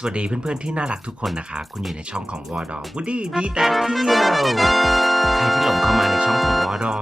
สวัสดีเพื่อนๆที่น่ารักทุกคนนะคะ คุณอยู่ในช่องของวอดอวูดี้ดีแต่เที่ยวใครที่หลงเข้ามาในช่องของวอดอ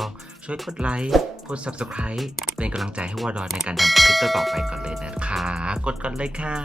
ช่วยกดไลค์กด subscribe เป็นกำลังใจให้วอดอในการทำคลิปต่อๆไปก่อนเลยนะคะ กดกันเลยค่ะ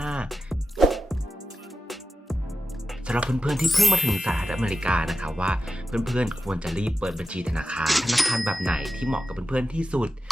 สำหรับเพื่อนๆที่เพิ่งมาถึงสหรัฐอเมริกานะคะว่าเพื่อนๆควรจะรีบเปิดบัญชีธนาคารธนาคารแบบไหนที่เหมาะกับเพื่อนๆที่สุดเอ่อ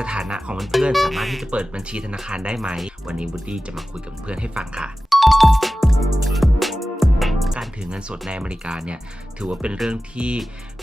สถานะของเพื่อนๆสามารถที่จะเปิดบัญชีธนาคารได้ไหม วันนี้บูดดี้จะมาคุยกับเพื่อนให้ฟังค่ะ ถือเงินสดในอเมริกาเนี่ยถือว่าเป็นเรื่องที่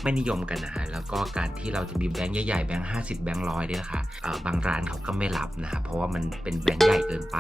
ไม่นิยมกันนะฮะแล้วก็การที่เราจะมีแบงค์ใหญ่ๆแบงค์ห้าสิบแบงค์ร้อยเนี่ยนะคะเอ่อบางร้านเขาก็ไม่รับนะฮะเพราะว่ามันเป็นแบงค์ใหญ่เกินไป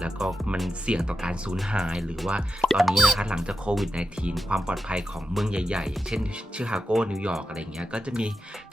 แล้วก็มันเสี่ยงต่อการสูญหาย หรือว่าตอนนี้นะคะหลังจากโควิด -19 ความปลอดภัยของเมืองใหญ่ๆ เช่นชิคาโกนิวยอร์กอะไรเงี้ยก็จะมี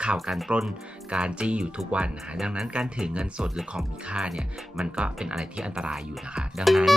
ข่าวการปล้นการจี้อยู่ทุกวันนะฮะดังนั้นการถือเงินสดหรือของมีค่าเนี่ยมันก็เป็นอะไรที่อันตรายอยู่นะคะ ดังนั้น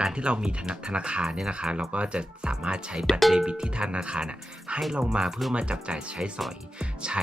การที่เรามีธนาธนาคารเนี่ยนะคะ เราก็จะสามารถใช้บัตรเดบิตที่ธนาคารอะให้เรามาเพื่อมาจับจ่ายใช้สอย ใช้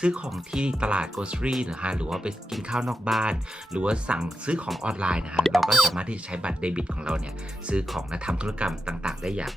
ซื้อของที่ตลาดโกลเ r รี่นะคะหรือว่าไปกินข้าวนอกบ้าน หรือว่าสั่งซื้อของออนไลน์นะคะเราก็สามารถที่จะใช้บัตรเดบิตของเราเนี่ยซื้อของและทำธุรกรรมต่างๆ ได้อย่าง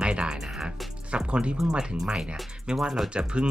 ง่ายดายนะฮะสำหรับคนที่เพิ่งมาถึงใหม่เนี่ยไม่ว่าเราจะเพิ่ง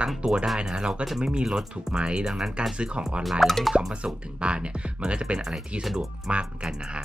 ตั้งตัวได้นะเราก็จะไม่มีรถถูกไหม ดังนั้นการซื้อของออนไลน์ แล้วให้เขามาส่งถึงบ้านเนี่ยมันก็จะเป็นอะไรที่สะดวกมากเหมือนกันนะฮะ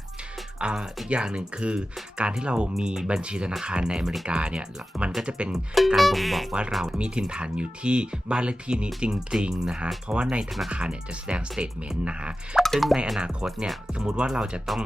อีกอย่างหนึ่งคือการที่เรามีบัญชีธนาคารในอเมริกาเนี่ยมันก็จะเป็นการบ่งบอกว่าเรามีถิ่นฐานอยู่ที่บ้านเลขที่นี้จริงๆนะฮะเพราะว่าในธนาคารเนี่ยจะแสดงสเตทเมนต์นะฮะซึ่งในอนาคตเนี่ยสมมติว่าเราจะต้อง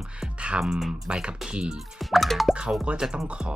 ทำใบขับขี่นะฮะเขาก็จะต้องขอ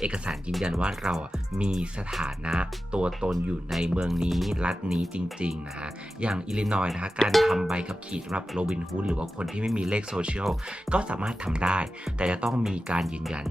เอกสารยืนยันว่าเรามีสถานะตัวตนอยู่ในเมืองนี้รัฐนี้จริงๆนะฮะอย่างอิลลินอยนะคะการทำใบขับขี่สำหรับโรบินฮูดหรือว่าคนที่ไม่มีเลขโซเชียลก็สามารถทำได้ แต่จะต้องมีการยืนยัน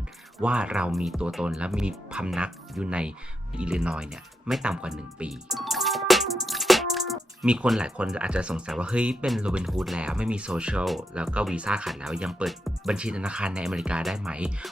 ว่าเรามีตัวตนและมีพำนักอยู่ในอิลลินอยเนี่ยไม่ต่ำกว่า 1 ปี มีคนหลายคนอาจจะสงสัยว่าเฮ้ยเป็นโรบินฮูดแล้วไม่มีโซเชียลแล้วก็วีซ่าขาดแล้วยังเปิดบัญชีธนาคารในอเมริกาได้ไหม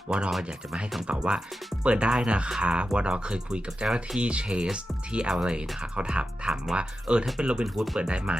วอดออยากจะมาให้คำตอบว่า เปิดได้นะคะวอดอเคยคุยกับเจ้าหน้าที่เชสที่ LA นะคะเขาถามถามว่าเออถ้าเป็นโรบินฮูดเปิดได้ไหม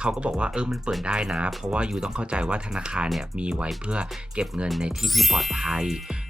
เขาก็บอกว่าเออมันเปิดได้นะ เพราะว่ายูต้องเข้าใจว่าธนาคารเนี่ยมีไว้เพื่อเก็บเงินในที่ที่ปลอดภัย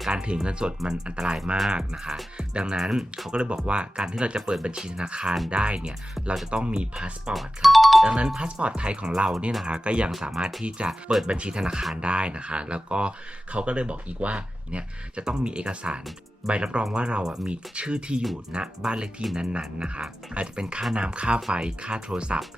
การถือเงินสดมันอันตรายมากนะคะ ดังนั้นเขาก็เลยบอกว่าการที่เราจะเปิดบัญชีธนาคารได้เนี่ยเราจะต้องมีพาสปอร์ตค่ะดังนั้นพาสปอร์ตไทยของเราเนี่ยนะคะ ก็ยังสามารถที่จะเปิดบัญชีธนาคารได้นะคะ แล้วก็เขาก็เลยบอกอีกว่าเนี่ยจะต้องมีเอกสารใบรับรองว่าเราอะมีชื่อที่อยู่ณบ้านเลขที่นั้นๆนะคะ อาจจะเป็นค่าน้ำค่าไฟค่าโทรศัพท์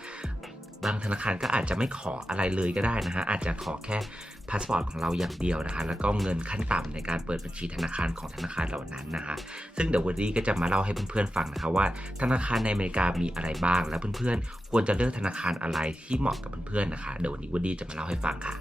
บางธนาคารก็อาจจะไม่ขออะไรเลยก็ได้นะฮะอาจจะขอแค่พาสปอร์ตของเราอย่างเดียวนะคะแล้วก็เงินขั้นต่ำในการเปิดบัญชีธนาคารของธนาคารเหล่านั้นนะคะซึ่งเดี๋ยววันนี้ก็จะมาเล่าให้เพื่อนๆฟังนะคะว่า ธนาคารในอเมริกามีอะไรบ้าง แล้วเพื่อนๆ ควรจะเลือกธนาคารอะไรที่เหมาะกับเพื่อนๆนะคะเดี๋ยววันนี้วันดีจะมาเล่าให้ฟังค่ะ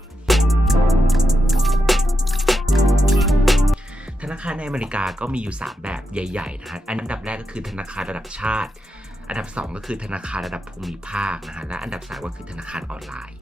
ธนาคารในอเมริกาก็มีอยู่ 3 แบบใหญ่ๆนะฮะอันดับแรกก็คือธนาคารระดับชาติ อันดับ 2 ก็คือธนาคารระดับภูมิภาคนะฮะและอันดับ3ก็คือธนาคารออนไลน์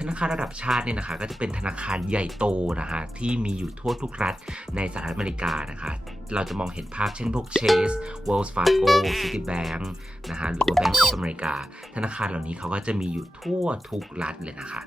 ธนาคารระดับชาติเนี่ยนะคะ ก็จะเป็นธนาคารใหญ่โตนะฮะที่มีอยู่ทั่วทุกรัฐในสหรัฐอเมริกานะคะเราจะมองเห็นภาพเช่นพวก Chase Wells Fargo Citibank นะฮะหรือว่า Bank of America ธนาคารเหล่านี้เขาก็จะมีอยู่ทั่วทุกรัฐเลยนะคะ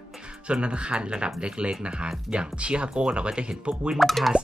ส่วนธนาคารระดับเล็กๆนะคะ อย่างชิคาโกเราก็จะเห็นพวก Wintas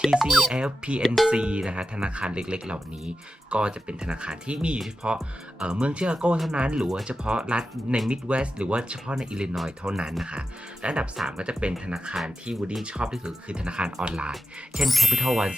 TCF PNC นะคะธนาคารเล็กๆ เหล่านี้ ก็จะเป็นธนาคารที่มีอยู่เฉพาะเเมืองเชิคาโกเท่านั้น หรือว่าเฉพาะรัฐในมิดเวสต์หรือว่าเฉพาะในอิลลินอยส์เท่านั้นนะคะและอันดับ 3 ก็จะเป็นธนาคารที่วูดี้ชอบที่สุดคือธนาคารออนไลน์ เช่น Capital One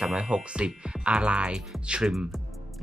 360 Ally Trim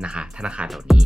นะคะธนาคารเหล่านี้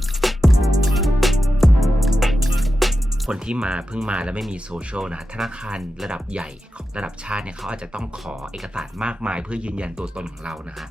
คนที่มาเพิ่งมาแล้วไม่มีโซเชียลนะธนาคารระดับใหญ่ของระดับชาติเนี่ยเขาอาจจะต้องขอเอกสารมากมาย เพื่อยืนยันตัวตนของเรานะฮะ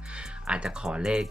อาจจะขอเลข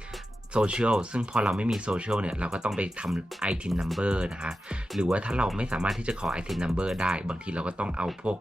โซเชียลซึ่งพอเราไม่มีโซเชียลเนี่ย เราก็ต้องไปทำ ITIN number นะคะ หรือว่าถ้าเราไม่สามารถที่จะขอ ITIN number ได้ บางทีเราก็ต้องเอาพวก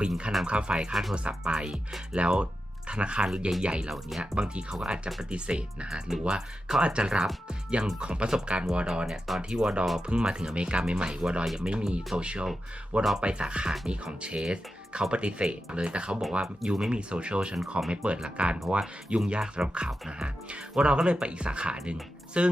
บินค่าน้ำค่าไฟค่าโทรศัพท์ไป แล้ว ธนาคารใหญ่ ๆ เหล่านี้บางทีเขาก็อาจจะปฏิเสธนะฮะหรือว่าเขาอาจจะรับอย่างของประสบการณ์วอดอเนี่ยตอนที่วอดอเพิ่งมาถึงอเมริกาใหม่ๆวอดอยังไม่มีโซเชียลวอดอไปสาขานี้ของเชสเขาปฏิเสธเลยแต่เขาบอกว่ายูไม่มีโซเชียลฉันขอไม่เปิดละกันเพราะว่ายุ่งยากสำหรับเขานะฮะวอดอก็เลยไปอีกสาขาหนึ่งซึ่ง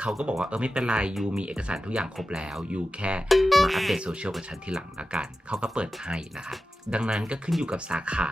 เขาก็บอกว่าเออไม่เป็นไรยูมีเอกสารทุกอย่างครบแล้วยูแค่มาอัปเดตโซเชียลกับฉันทีหลังละกันเขาก็เปิดให้นะคะ ดังนั้นก็ขึ้นอยู่กับสาขา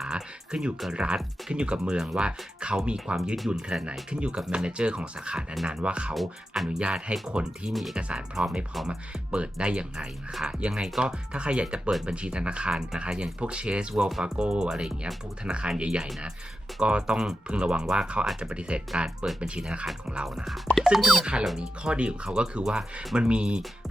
ขึ้นอยู่กับรัฐ ขึ้นอยู่กับเมืองว่าเขามีความยืดหยุ่นขนาดไหน ขึ้นอยู่กับแมเนเจอร์ของสาขานั้นๆว่าเขาอนุญาตให้คนที่มีเอกสารพร้อมไม่พร้อมมาเปิดได้อย่างไรนะคะ ยังไงก็ถ้าใครอยากจะเปิดบัญชีธนาคารนะคะ อย่างพวก Chase Wells Fargo อะไรอย่างเงี้ยพวกธนาคารใหญ่ๆนะก็ต้องพึงระวังว่าเขาอาจจะปฏิเสธการเปิดบัญชีธนาคารของเรานะคะ ซึ่งธนาคารเหล่านี้ข้อดีของเขาก็คือว่ามันมี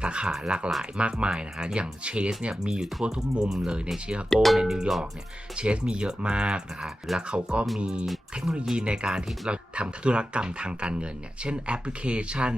สาขาหลากหลายมากมายนะคะ อย่างเชสเนี่ยมีอยู่ทั่วทุกมุมเลยในชิคาโกในนิวยอร์กเนี่ยเชสมีเยอะมากนะคะ แล้วเขาก็มีเทคโนโลยีในการที่เราทำธุรกรรมทางการเงินเนี่ย เช่นแอปพลิเคชัน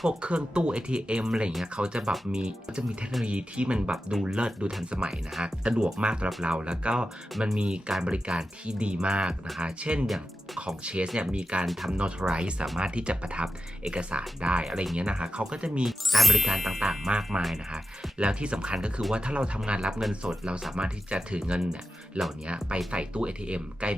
พวกเครื่องตู้ ATM อะไรอย่างเงี้ยเขาจะแบบมีจะมีเทคโนโลยีที่มันแบบดูเลิศดูทันสมัยนะคะสะดวกมากสำหรับเราแล้วก็มันมีการบริการที่ดีมากนะคะ เช่นอย่าง ของเชสเนี่ยมีการทำ notarize สามารถที่จะประทับเอกสารได้อะไรอย่างเงี้ยนะคะเขาก็จะมีการบริการต่างๆ มากมายนะคะ แล้วที่สำคัญก็คือว่าถ้าเราทำงานรับเงินสด เราสามารถที่จะถือเงินเนี่ยเหล่านี้ไปใส่ตู้ ATM ใกล้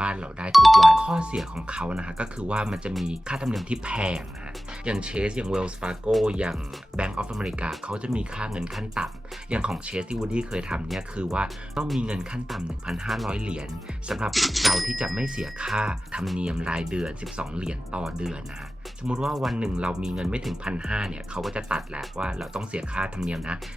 บ้านเราได้ทุกวันข้อเสียของเขานะคะก็คือว่ามันจะมีค่าธรรมเนียมที่แพงนะฮะ อย่างเชสอย่าง Wells Fargo อย่าง Bank of America เขาจะมีค่าเงินขั้นต่ำอย่างของเชสที่วูดดี้เคยทำเนี่ยคือว่าต้องมีเงินขั้นต่ำ1,500 เหรียญสำหรับเราที่จะไม่เสียค่าธรรมเนียมรายเดือน 12 เหรียญต่อเดือนนะฮะ สมมุติว่าวันหนึ่งเรามีเงินไม่ถึงพันห้าเนี่ยเขาก็จะตัดแหละว่าเราต้องเสียค่าธรรมเนียมนะ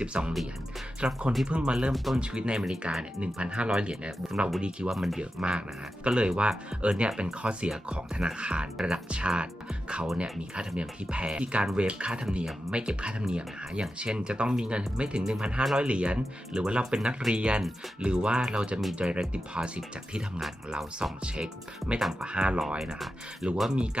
12 เหรียญสำหรับคนที่เพิ่งมาเริ่มต้นชีวิตในอเมริกาเนี่ย1,500 เหรียญเนี่ยสำหรับวูดี้คิดว่ามันเยอะมากนะฮะก็เลยว่าเออเนี่ยเป็นข้อเสียของธนาคารระดับชาติเขาเนี่ยมีค่าธรรมเนียมที่แพงที่การเวฟค่าธรรมเนียมไม่เก็บค่าธรรมเนียมนะฮะอย่างเช่น จะต้องมีเงินไม่ถึง 1,500 เหรียญหรือว่าเราเป็นนักเรียน หรือว่าเราจะมี direct deposit จากที่ทำงานของเรา 2 เช็ค ไม่ต่ำกว่า 500นะคะหรือว่ามีก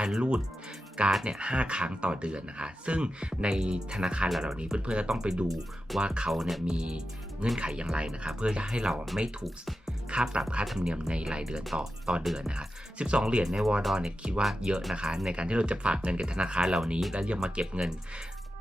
ารรูด การ์ดเนี่ยหครั้งต่อเดือนนะคะ ซึ่งในธนาคารเหล่านี้เพื่อนๆจะต้องไปดูว่าเขาเนี่ยมีเงื่อนไขอย่างไรนะคะ เพื่อจะให้เราไม่ถูกค่าปรับค่าธรรมเนียมในรายเดือนต่อต่อเดือนนะคะ 12 เหรียญในวอร์ดอนเนี่ยคิดว่าเยอะนะคะ ในการที่เราจะฝากเงินกับธนาคารเหล่านี้ แล้วยังมาเก็บเงิน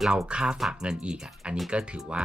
เราค่าฝากเงินอีกอะ อันนี้ก็ถือว่า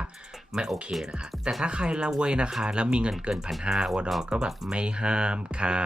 ไม่โอเคนะคะ แต่ถ้าใครละเวยนะคะ แล้วมีเงินเกินพันห้าวอดอก็แบบไม่ห้ามค่ะ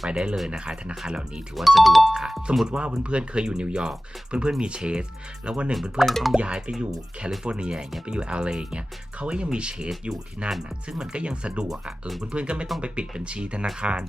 ไปได้เลยนะคะ ธนาคารเหล่านี้ถือว่าสะดวกค่ะ สมมติว่าเพื่อนๆเคยอยู่นิวยอร์ก เพื่อนๆมีเชส แล้ววันหนึ่งเพื่อนๆต้องย้ายไปอยู่แคลิฟอร์เนียอย่างเงี้ย ไปอยู่ LA อย่างเงี้ยเขาก็ยังมีเชสอยู่ที่นั่นนะซึ่งมันก็ยังสะดวกอะ เออ เพื่อนๆก็ไม่ต้องไปปิดบัญชีธนาคาร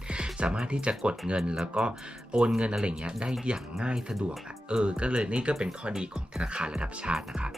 สามารถที่จะกดเงินแล้วก็โอนเงินอะไรเงี้ยได้อย่างง่ายสะดวกอะ เออ ก็เลยนี่ก็เป็นข้อดีของธนาคารระดับชาตินะคะ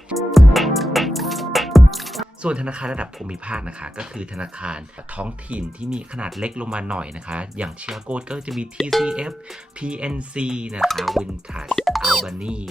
ส่วนธนาคารระดับภูมิภาคนะคะ ก็คือธนาคารท้องถิ่นที่มีขนาดเล็กลงมาหน่อยนะคะ อย่างเชียโกก็จะมี TCF PNC นะคะ w i n t r u s t อ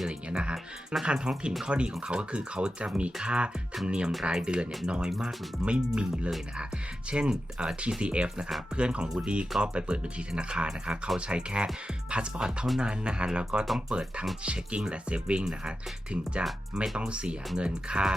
ะไรอย่างเงี้ยนะคะธนาคารท้องถิ่นข้อดีของเขาก็คือเขาจะมีค่าธรรมเนียมรายเดือนเนี่ยน้อยมากหรือไม่มีเลยนะคะ เช่นเอ่อ TCF นะคะเพื่อนของ Woody ก็ไปเปิดบัญชีธนาคารนะคะ เขาใช้แค่พาสปอร์ตเท่านั้นนะคะ แล้วก็ต้องเปิดทั้ง checking และ saving นะคะ ถึงจะไม่ต้องเสียเงินค่า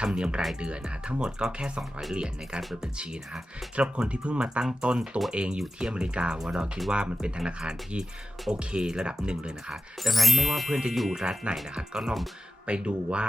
ธรรมเนียมรายเดือนนะคะ ทั้งหมดก็แค่ 200 เหรียญในการเปิดบัญชีนะคะสำหรับคนที่เพิ่งมาตั้งต้นตัวเองอยู่ที่อเมริกาวอดอคิดว่ามันเป็นธนาคารที่โอเค ระดับหนึ่งเลยนะคะ ดังนั้นไม่ว่าาเพื่อนจะอยู่รัฐไหนนะคะ ก็ลองไปดูว่า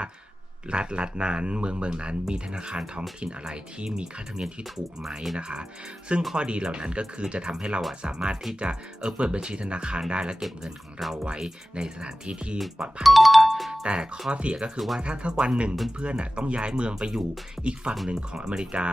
รัฐรัฐนั้นเมืองเมืองนั้นมีธนาคารท้องถิ่นอะไรที่มีค่าธรรมเนียมที่ถูกไหมนะคะ ซึ่งข้อดีเหล่านั้นก็คือจะทำให้เราอะสามารถที่จะเออเปิดบัญชีธนาคารได้และเก็บเงินของเราไว้ในสถานที่ที่ปลอดภัยนะคะ แต่ข้อเสียก็คือว่าถ้าถ้าวันหนึ่งเพื่อนๆน่ะต้องย้ายเมืองไปอยู่อีกฝั่งหนึ่งของอเมริกา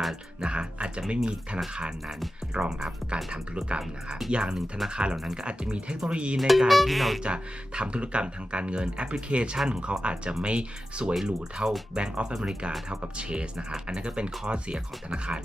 นะคะอาจจะไม่มีธนาคารนั้นรองรับการทำธุรกรรมนะคะอีกอย่างหนึ่งธนาคารเหล่านั้นก็อาจจะมีเทคโนโลยีในการที่เราจะทำธุรกรรมทางการเงินแอปพลิเคชันของเขาอาจจะไม่สวยหรูเท่า Bank of America เท่ากับ Chase นะคะ อันนั้นก็เป็นข้อเสียของธนาคาร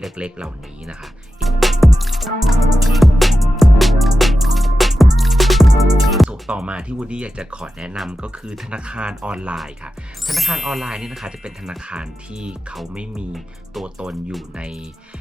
เล็กๆ เหล่านี้นะคะ อมาที่วูดดี้อยากจะขอแนะนำก็คือธนาคารออนไลน์ค่ะ ธนาคารออนไลน์นี่นะคะจะเป็นธนาคารที่เขาไม่มีตัวตนอยู่ใน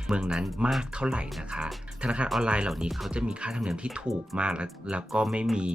เมืองนั้นมากเท่าไหร่นะคะ ธนาคารออนไลน์เหล่านี้เขาจะมีค่าธรรมเนียมที่ถูกมากแล้วแล้วก็ไม่มี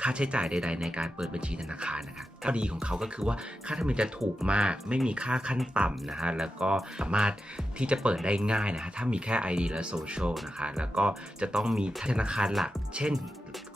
ค่าใช้จ่ายใด ๆ ในการเปิดบัญชีธนาคารนะคะ ข้อดีของเขาก็คือว่าค่าธรรมเนียมจะถูกมาก ไม่มีค่าขั้นต่ำนะคะแล้วก็สามารถที่จะเปิดได้ง่ายนะคะถ้ามีแค่ ID และ Social นะคะแล้วก็จะต้องมีธนาคารหลัก เช่น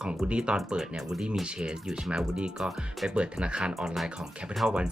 ของ Woody ตอนเปิดเนี่ย Woody มีเชสอยู่ใช่ไหม Woody ก็ไปเปิดธนาคารออนไลน์ของ Capital One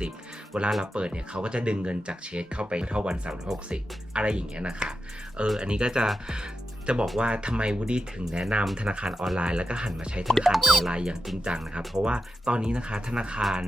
360 เวลาเราเปิดเนี่ยเขาก็จะดึงเงินจากเชสเข้าไป Capital One 360 อะไรอย่างเงี้ยนะคะ เออ อันนี้ก็จะ จะบอกว่าทำไมวูดี้ถึงแนะนำธนาคารออนไลน์แล้วก็หันมาใช้ธนาคารออนไลน์อย่างจริงจังนะครับ เพราะว่าตอนนี้นะคะธนาคาร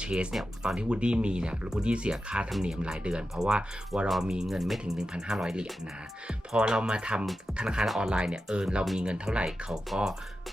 เชสเนี่ยตอนที่วูดี้มีเนี่ยวูดี้เสียค่าธรรมเนียมรายเดือน เพราะว่าวรอมีเงินไม่ถึง 1,500 เหรียญนะพอเรามาทำธนาคารออนไลน์เนี่ยเออเรามีเงินเท่าไหร่เขาก็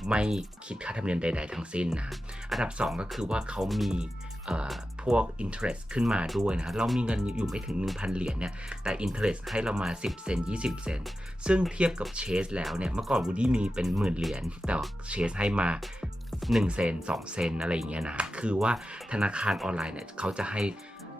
ไม่คิดค่าธรรมเนียมใด ๆ ทั้งสิ้นนะอันดับ 2 ก็คือว่าเขามี พวก interest ขึ้นมาด้วยนะรเรามีเงินอยู่ไม่ถึง 1,000 เหรียญเนี่ย แต่ interest ให้เรามา 10 เซน20 เซนซึ่งเทียบกับเชสแล้วเนี่ย เมื่อก่อนวูดี้มีเป็นหมื่นเหรียญ แต่เชสให้มา 1 เซน2 เซนอะไรอย่างเงี้ยนะ คือว่าธนาคารออนไลน์เนี่ยเขาจะให้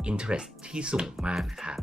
interest ที่สูงมากนะครับ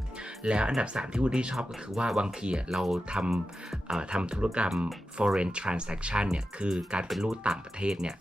แล้วอันดับ 3 ที่วูดี้ชอบก็คือว่าบางทีอะเราทำทำธุรกรรม foreign transaction เนี่ย คือการเป็นรูดต่างประเทศเนี่ย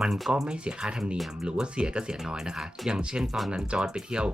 มันก็ไม่เสียค่าธรรมเนียม หรือว่าเสียก็เสียน้อยนะคะ อย่างเช่นตอนนั้นจอร์ดไปเที่ยว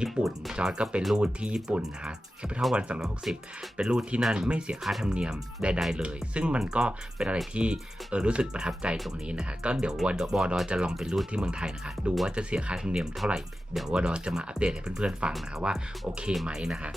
ญี่ปุ่น จอร์ดก็ไปรูดที่ญี่ปุ่นนะคะแคปิทอลวันสามร้อยหกสิบเป็นรูดที่นั่นไม่เสียค่าธรรมเนียมใด ๆ เลย ซึ่งมันก็เป็นอะไรที่เออรู้สึกประทับใจตรงนี้นะคะ ก็เดี๋ยววอดวอดอจะลองไปรูดที่เมืองไทยนะคะ ดูว่าจะเสียค่าธรรมเนียมเท่าไหร่ เดี๋ยววอดอจะมาอัปเดตให้เพื่อนๆฟังนะคะว่าโอเคไหมนะคะ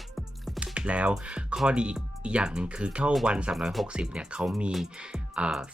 แล้วข้อดีอีกอีกอย่างหนึ่งคือเข้าวัน 360 เนี่ยเขามี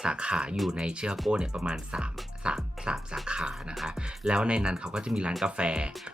สาขาอยู่ในเชิคาโกเนี่ยประมาณ 3 3 3 สาขานะคะ แล้วในนั้นเขาก็จะมีร้านกาแฟ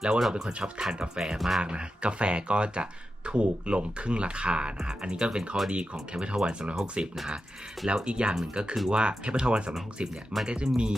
แล้วเราเป็นคนชอบทานกาแฟมากนะ กาแฟก็จะถูกลงครึ่งราคานะคะอันนี้ก็เป็นข้อดีของ Capital One 360 นะคะแล้วอีกอย่างหนึ่งก็คือว่า Capital One 360 เนี่ย มันก็จะมี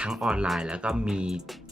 ทั้งออนไลน์แล้วก็มี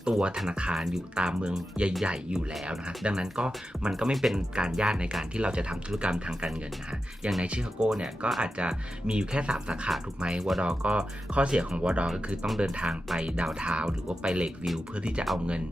ตัวธนาคารอยู่ตามเมืองใหญ่ ๆ อยู่แล้วนะฮะดังนั้นก็มันก็ไม่เป็นการยากในการที่เราจะทำธุรกรรมทางการเงินนะฮะอย่างในชิคาโกเนี่ยก็อาจจะมีอยู่แค่3สาขาถูกไหมวอดอก็ข้อเสียของวอดอก็คือต้องเดินทางไปดาวน์ทาวหรือว่าไปเลกวิวเพื่อที่จะเอาเงิน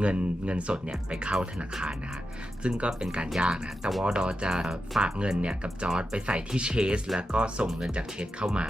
เงินเงินสดเนี่ยไปเข้าธนาคารนะฮะซึ่งก็เป็นการยากนะแต่วอดอจะฝากเงินเนี่ยกับจอร์ดไปใส่ที่เชสแล้วก็ส่งเงินจากเชสเข้ามา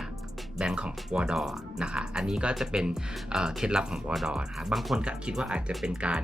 แบงค์ของวอดอนะคะ อันนี้ก็จะเป็นเคล็ดลับของวอดอนะคะ บางคนก็คิดว่าอาจจะเป็นการ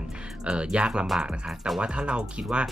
ยากลำบากนะคะ แต่ว่าถ้าเราคิดว่า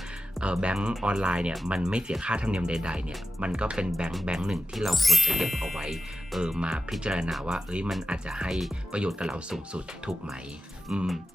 แบงค์ออนไลน์เนี่ยมันไม่เสียค่าธรรมเนียมใด ๆเนี่ย มันก็เป็นแบงค์แบงค์หนึ่งที่เราควรจะเก็บเอาไว้เออมาพิจารณาว่าเอ้ยมันอาจจะให้ประโยชน์กับเราสูงสุดถูกไหม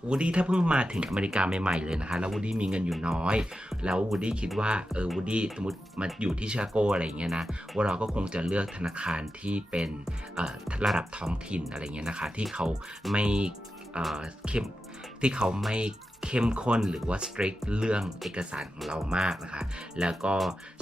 วูดี้ถ้าเพิ่งมาถึงอเมริกาใหม่ๆเลยนะคะ แล้ววูดี้มีเงินอยู่น้อย แล้ววูดี้คิดว่าเออวูดี้สมมติมาอยู่ที่ชิคาโกอะไรอย่างเงี้ยนะว่าเราก็คงจะเลือกธนาคารที่เป็นระดับท้องถิ่นอะไรเงี้ยนะคะ ที่เขาไม่เออเข้มที่เขาไม่เข้มข้นหรือว่า strict เรื่องเอกสารของเรามากนะคะ แล้วก็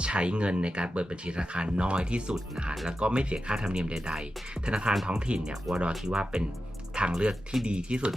ใช้เงินในการเปิดบัญชีธนาคารน้อยที่สุดนะคะ แล้วก็ไม่เสียค่าธรรมเนียมใด ๆ ธนาคารท้องถิ่นเนี่ยวอดอคิดว่าเป็นทางเลือกที่ดีที่สุด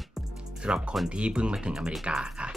ำหรับคนที่เพิ่งมาถึงอเมริกาค่ะ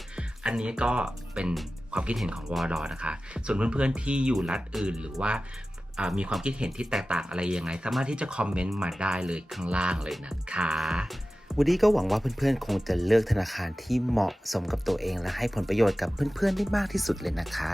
อันนี้ก็เป็นความคิดเห็นของวอดอนะคะ ส่วนเพื่อนๆที่อยู่รัฐอื่นหรือว่ามีความคิดเห็นที่แตกต่างอะไรยังไง สามารถที่จะคอมเมนต์มาได้เลยข้างล่างเลยนะคะวูดี้ก็หวังว่าเพื่อนๆ คงจะเลือกธนาคารที่เหมาะสมกับตัวเองและให้ผลประโยชน์กับเพื่อนๆ ได้มากที่สุดเลยนะคะ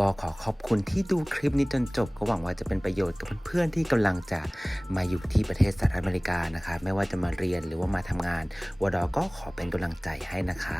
ก็ขอขอบคุณที่ดูคลิปนี้จนจบ ก็หวังว่าจะเป็นประโยชน์กับเพื่อนๆที่กำลังจะมาอยู่ที่ประเทศสหรัฐอเมริกานะคะ ไม่ว่าจะมาเรียนหรือว่ามาทำงานวดอก็ขอเป็นกำลังใจให้นะคะ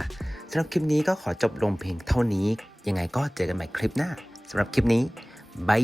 สำหรับคลิปนี้ก็ขอจบลงเพียงเท่านี้ ยังไงก็เจอกันใหม่คลิปหน้าสำหรับคลิปนี้บาย